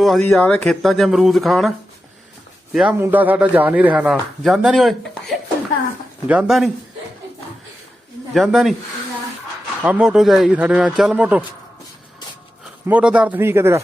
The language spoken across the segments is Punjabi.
ਦੋਸਤੋ ਅਸੀਂ ਜਾ ਰਹੇ ਖੇਤਾਂ 'ਚ ਅਮਰੂਦ ਖਾਣ ਤੇ ਆ ਮੁੰਡਾ ਸਾਡਾ ਜਾ ਨਹੀਂ ਰਿਹਾ ਨਾਲ। ਜਾਂਦਾ ਨਹੀਂ ਓਏ? ਜਾਂਦਾ ਨਹੀਂ? ਜਾਂਦਾ ਨਹੀਂ? ਆ ਮੋਟੋ ਜਾਏਗੀ ਸਾਡੇ ਨਾਲ। ਚੱਲ ਮੋਟੋ। ਮੋਟੋ ਦਰਦ ਠੀਕ ਹੈ ਤੇਰਾ।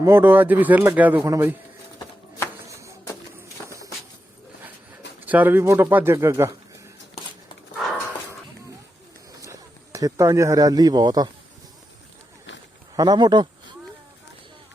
ਮੋਟੋ ਅੱਜ ਵੀ ਸਿਰ ਲੱਗਿਆ ਦੁਖਣ ਬਾਈ। ਚੱਲ ਵੀ ਮੋਟੋ ਭੱਜ ਅੱਗਾ ਅੱਗਾ। ਖੇਤਾਂ 'ਚ ਹਰਿਆਲੀ ਬਹੁਤ ਆ। ਹਨਾ ਮੋਟੋ?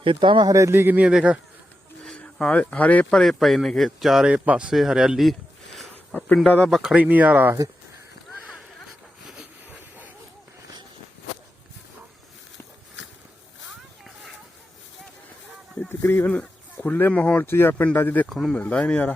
ਖੇਤਾਂ 'ਚ ਹਰਿਆਲੀ ਕਿੰਨੀ ਹੈ ਦੇਖ ਹਰੇ ਭਰੇ ਪਏ ਨੇ ਖੇਤ ਚਾਰੇ ਪਾਸੇ ਹਰਿਆਲੀ। ਆ ਪਿੰਡਾਂ ਦਾ ਵੱਖਰਾ ਹੀ ਨਜ਼ਾਰਾ ਹੈ ਇਹ ਤਕਰੀਬਨ ਖੁੱਲੇ ਮਾਹੌਲ 'ਚ ਜਾਂ ਪਿੰਡਾਂ 'ਚ ਦੇਖਣ ਨੂੰ ਮਿਲਦਾ ਹੈ ਨਜ਼ਾਰਾ।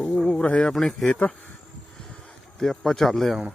ਉਹ ਰਹੇ ਆਪਣੇ ਖੇਤ ਤੇ ਆਪਾਂ ਚੱਲਦੇ ਆ ਹੁਣ।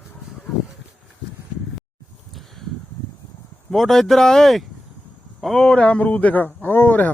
ਮੋਟਾ ਇੱਧਰ ਆਏ ਉਹ ਰਿਹਾ ਅਮਰੂਦ ਦੇਖਾ ਉਹ ਰਿਹਾ।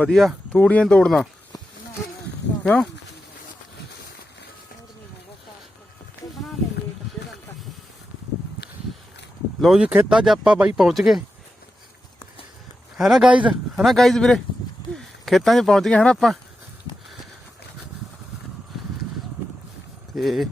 ਵਧੀਆ, ਤੂੜੀਆਂ ਤੋੜਨਾ। ਕਿਉਂ? ਲੋ ਜੀ, ਖੇਤਾਂ 'ਚ ਆਪਾਂ ਬਾਈ ਪਹੁੰਚ ਗਏ। ਹੈ ਨਾ ਗਾਈਜ਼ ਹੈ ਨਾ ਗਾਈਜ਼ ਵੀਰੇ? ਖੇਤਾਂ 'ਚ ਪਹੁੰਚ ਗਏ, ਹੈ ਨਾ ਆਪਾਂ? ਤੇ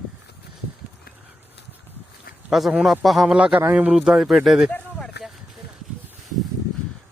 ਬਸ ਹੁਣ ਆਪਾਂ ਹਮਲਾ ਕਰਾਂਗੇ ਅਮਰੂਦਾਂ ਦੇ ਪੇਡੇ ਦੇ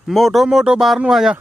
ਮੋਟੋ ਮੋਟੋ ਬਾਹਰ ਨੂੰ ਆ ਜਾ।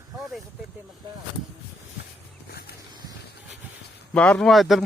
ਬਾਹਰ ਨੂੰ ਆ ਇੱਧਰ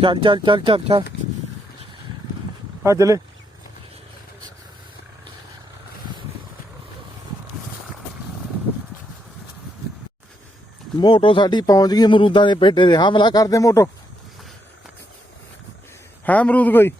ਚੱਲ ਚੱਲ ਚੱਲ ਚੱਲ ਚੱਲ। ਭੱਜ ਲੈ ਮੋਟੋ ਸਾਡੀ ਪਹੁੰਚ ਗਈ ਅਮਰੂਦਾਂ ਦੇ ਪੇਟੇ ਦੇ ਹਮਲਾ ਕਰਦੇ ਮੋਟੋ। ਹੈ ਅਮਰੂਦ ਕੋਈ?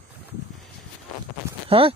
ਹੈ?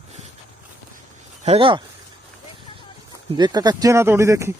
ਹੈਗਾ? ਦੇਖ ਕੱਚੇ ਨਾ ਤੋੜੀ ਦੇਖੀ।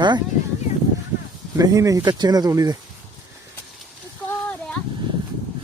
ਹੈ? ਨਹੀਂ ਨਹੀਂ, ਕੱਚੇ ਨਾ ਤੋੜੀ ਦੇ ਇੱਕ ਹੋਰ ਆ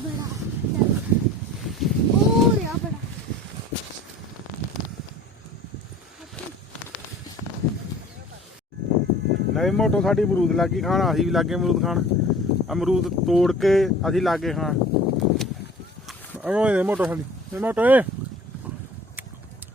ਬੜਾ ਹੋਰ ਆ ਬੜਾ ਨਹੀਂ ਮੋਟੋ ਸਾਡੀ ਅਮਰੂਦ ਲੱਗੀ ਖਾਣ ਅਸੀਂ ਵੀ ਲੱਗੇ ਅਮਰੂਦ ਖਾਣ। ਅਮਰੂਦ ਤੋੜ ਕੇ ਅਸੀਂ ਲੱਗੇ ਖਾਣ। ਓਏ ਦੇ ਮੋਟੋ ਸਾਡੀ। ਇਹ ਮੋਟੋ ਏ।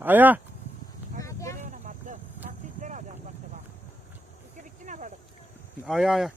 ਆਇਆ। ਆਇਆ। ਆਇਆ।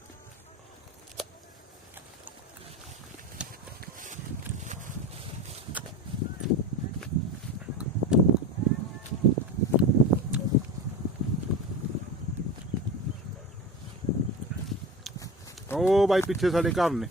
ਉਹ ਬਾਈ ਪਿੱਛੇ ਸਾਡੇ ਘਰ ਨੇ।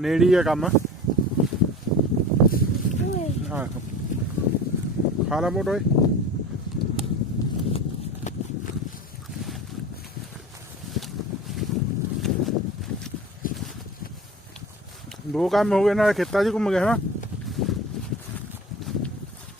ਨੇੜੇ ਆ ਕੰਮ। ਹਾਂ ਖਾ ਲਾ ਮੋਟੋ ਏ ਦੋ ਕੰਮ ਹੋ ਗਏ, ਨਾਲ ਖੇਤਾਂ 'ਚ ਘੁੰਮ ਗਏ ਹਨਾ।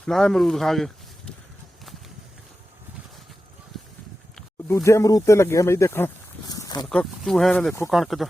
ਨਾਲ ਅਮਰੂਦ ਖਾ ਗਏ। ਦੂਜੇ ਅਮਰੂਦ ਤੇ ਲੱਗੇ ਬਈ ਦੇਖਣ। ਕਣਕ ਚੂਹੇ ਨੇ ਦੇਖੋ ਕਣਕ ਚ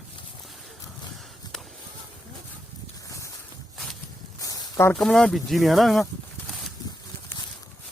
ਕਣਕ ਮਲਾ ਬੀਜੀ ਨਹੀਂ ਹੈ ਨਾ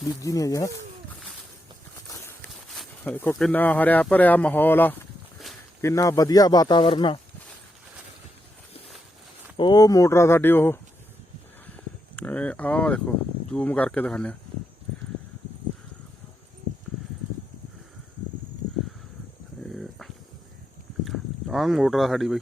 ਬੀਜੀ ਨਹੀਂ ਹੈ ਦੇਖੋ ਕਿੰਨਾ ਹਰਿਆ ਭਰਿਆ ਮਾਹੌਲ ਆ, ਕਿੰਨਾ ਵਧੀਆ ਵਾਤਾਵਰਨ ਆ। ਉਹ ਮੋਟਰ ਆ ਸਾਡੀ ਉਹ। ਇਹ ਆਹ ਦੇਖੋ, ਜ਼ੂਮ ਕਰਕੇ ਦਿਖਾਉਂਦੇ ਆ। ਆਹ ਮੋਟਰ ਆ ਸਾਡੀ ਬਈ।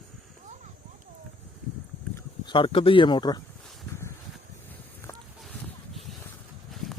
ਸੜਕ ਤੇ ਹੀ ਹੈ ਮੋਟਰ।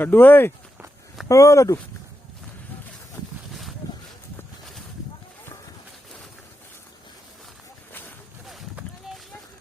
ਲੱਡੂ ਏ ਓ ਲੱਡੂ।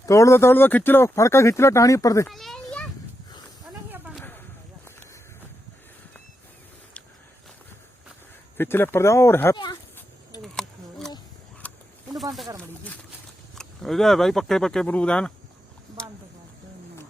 ਤੋੜ ਲੋ ਤੋੜ ਲੋ ਖਿੱਚ ਲੋ ਫੜਕਾ ਖਿੱਚ ਲਓ ਟਾਣੀ ਉੱਪਰ ਦੇ ਖਿੱਚ ਲੈ ਉੱਪਰ ਦੇ ਹੋਰ ਹੈ। ਇਹਨੂੰ ਬੰਦ ਕਰ ਮੜੀ ਜੀ। ਇਹਦੇ ਬਾਈ ਪੱਕੇ ਪੱਕੇ ਅਮਰੂਦ ਹਨ ਬੰਦ ਕਰ ਦੇ ਇਹਨੂੰ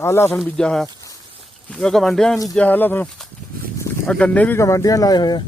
ਆਹ ਲਸਣ ਬੀਜਾ ਹੋਇਆ। ਇਹ ਗਵੰਡੀਆਂ ਨੇ ਬੀਜਿਆ ਹੋਇਆ ਲਸਣ। ਆ ਗੰਨੇ ਵੀ ਗਵੰਡੀਆਂ ਲਾਏ ਹੋਏ ਆ।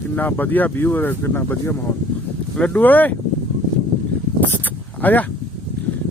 ਕਿੰਨਾ ਵਧੀਆ ਵਿਊ ਹੈ ਕਿੰਨਾ ਵਧੀਆ ਮਾਹੌਲ। ਲੱਡੂ ਓਏ। ਆ ਜਾ।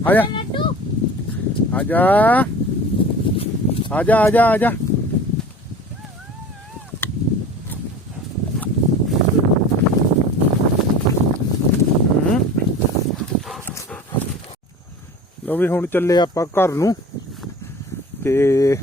ਆ ਜਾ। ਲੱਡੂ। ਆ ਜਾ। ਆ ਜਾ ਆ ਜਾ ਆ ਜਾ ਹਮ। ਵੀ ਹੁਣ ਚੱਲੇ ਆਪਾਂ ਘਰ ਨੂੰ ਤੇ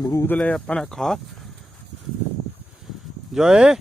ਮਰੂਦ ਲੈ ਆਪਾਂ ਨੇ ਖਾ। ਜਾਏ।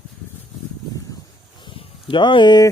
ਜਾਏ।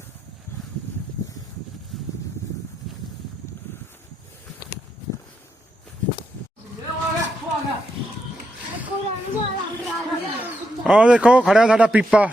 ਆਹ ਦੇਖੋ, ਖੜਿਆ ਸਾਡਾ ਪੀਪਾ।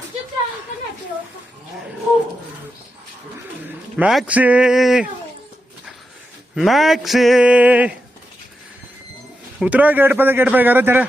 ਮੈਕਸੀ। ਮੈਕਸੀ। ਉਤਰਾ ਗੇਟ ਪਰ ਗੇਟ ਪਰ ਕਰ ਤੇਰਾ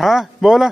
ਹਾਂ, ਬੋਲ।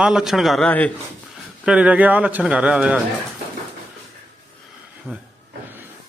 ਆ ਲੱਛਣ ਕਰ ਰਿਹਾ ਇਹ। ਘਰੇ ਰਹਿ ਗਿਆ ਆ ਲੱਛਣ ਕਰ ਰਿਹਾ ਆ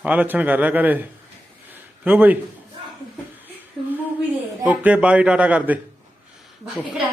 ਆ ਲੱਛਣ ਕਰ ਰਿਹਾ ਘਰੇ। ਕਿਉਂ ਬਈ? ਮੂਵੀ ਦੇ ਓਕੇ ਬਾਈ ਟਾਟਾ ਕਰ ਦੇ। ਰਿਹਾ